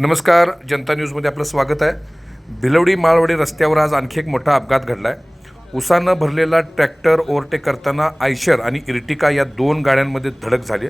नमस्कार जनता न्यूजमध्ये आपलं स्वागत आहे. भिलवडी माळवडी रस्त्यावर आज आणखी एक मोठा अपघात घडला आहे उसानं भरलेला ट्रॅक्टर ओव्हरटेक करताना आयशर आणि इर्टिका या दोन गाड्यांमध्ये धडक झाली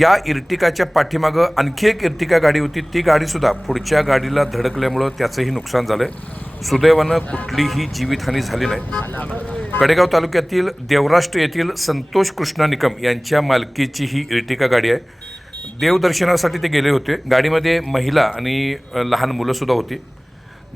या इर्टिकाच्या पाठीमागं आणखी एक इर्टिका गाडी होती. ती गाडीसुद्धा पुढच्या गाडीला धडकल्यामुळं त्याचंही नुकसान झालं आहे सुदैवानं कुठलीही जीवितहानी झाली नाही. कडेगाव तालुक्यातील देवराष्ट्र येथील संतोष कृष्णा निकम यांच्या मालकीची ही इर्टिका गाडी आहे. देवदर्शनासाठी ते गेले होते. गाडीमध्ये महिला आणि लहान मुलंसुद्धा होती.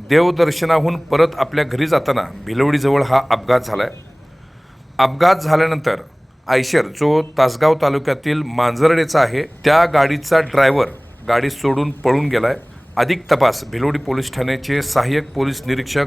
देवदर्शनाहून परत आपल्या घरी जाताना भिलवडीजवळ हा अपघात झाला आहे अपघात झाल्यानंतर आयशर जो तासगाव तालुक्यातील मांजरडेचा आहे त्या गाडीचा ड्रायव्हर गाडी सोडून पळून गेला आहे अधिक तपास भिलवडी पोलीस ठाण्याचे सहाय्यक पोलीस निरीक्षक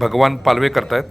भगवान पालवे करतायत.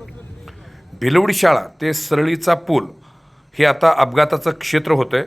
भिलवडी शाळा ते सरळीचा पूल हे आता अपघाताचं क्षेत्र होतं आहे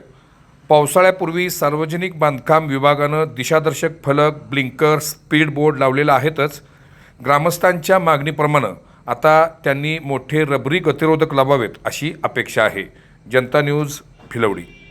पावसाळ्यापूर्वी सार्वजनिक बांधकाम विभागानं दिशादर्शक फलक ब्लिंकर स्पीड बोर्ड लावलेला आहेतच. ग्रामस्थांच्या मागणीप्रमाणे आता त्यांनी मोठे रबरी गतिरोधक लावावेत अशी अपेक्षा आहे. जनता न्यूज भिलवडी.